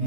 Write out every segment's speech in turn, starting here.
همه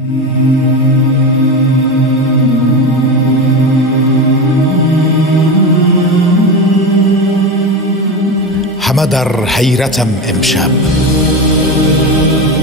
در حیرتم امشب.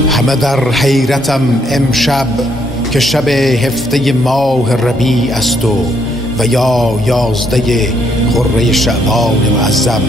همه در حیرتم امشب که شب هفته ماه ربیع است و و یا یازده غره شعبان معظم.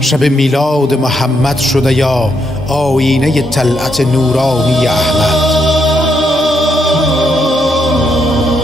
شب میلاد محمد شده یا آیینه طلعت نورانی احمد.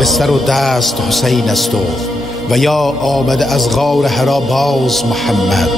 سر و دست حسین است و و یا آمده از غار حرا باز محمد.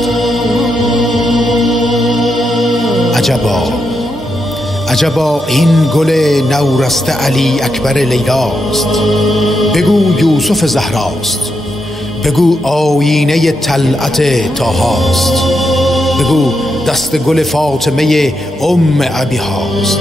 عجبا. عجبا این گل نورست علی اکبر لیلاست. بگو یوسف زهراست. بگو آیینه طلعت طاهاست. بگو دست گل فاطمه ام ابی هاست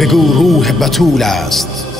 بگو روح بتول است.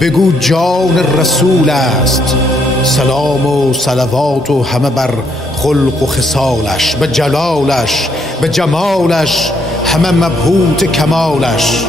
بگو جان رسول است. سلام و صلوات و همه بر خلق و خصالش به جلالش به جمالش همه مبهوت کمالش.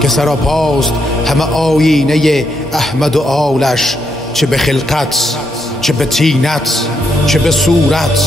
که سراپاست همه آیینه احمد و آلش چه به خلقت چه به تینت چه به صورت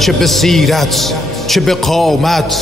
چه به سیرت چه به قامت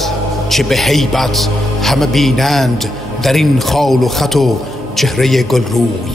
چه به حیبت. همه بینند در این خال و خط و چهره گل روی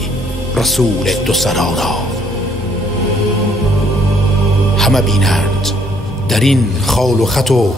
رسول دو سرارا همه بینند در این خال و خط و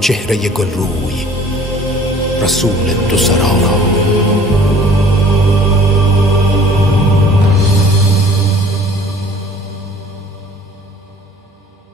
چهره گل روی رسول دو سرارا